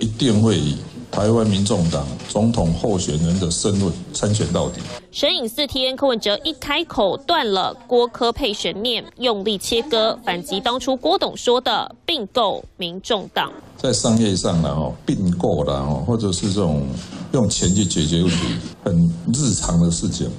一定会以台湾民众党总统候选人的身份参选到底。神隐四天，柯文哲一开口断了郭科配悬念，用力切割，反击当初郭董说的并购民众党。在商业上呢，哦，并购啦，哦，或者是这种用钱去解决问题，很日常的事情。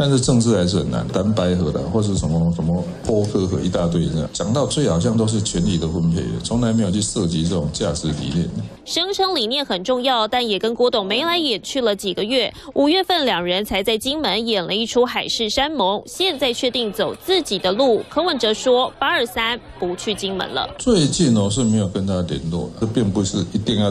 但是政治还是很难，单白合的，或是什么什么波哥和一大堆这样，讲到最好像都是权力的分配，从来没有去涉及这种价值理念。声称理念很重要，但也跟郭董眉来眼去了几个月。五月份两人才在金门演了一出海誓山盟，现在确定走自己的路。柯文哲说，八二三不去金门了。最近我是没有跟他联络，这并不是一定要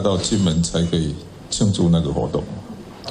到金门才可以庆祝那个活动，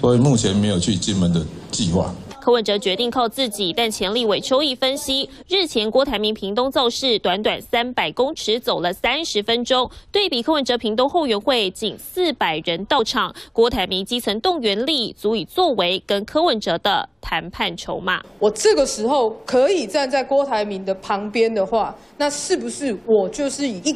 所以目前没有去金门的计划。柯文哲决定靠自己，但前立委邱毅分析，日前郭台铭屏东造势，短短三百公尺走了三十分钟，对比柯文哲屏东后援会仅四百人到场，郭台铭基层动员力足以作为跟柯文哲的谈判筹码。我这个时候可以站在郭台铭的旁边的话，那是不是我就是以一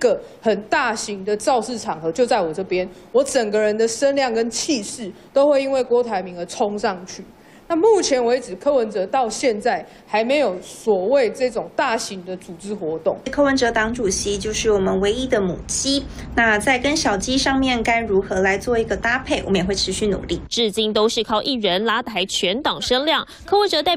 个很大型的造势场合就在我这边，我整个人的声量跟气势都会因为郭台铭而冲上去？那目前为止，柯文哲到现在还没有所谓这种大型的组织活动。柯文哲党主席就是我们唯一的母鸡。那在跟小鸡上面该如何来做一个搭配，我们也会持续努力。至今都是靠一人拉抬全党声量。柯文哲代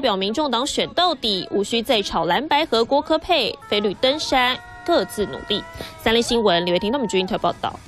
表民众党选到底，无需再炒蓝白和郭科配，菲律登山，各自努力。三立新闻李维婷他们军特报道。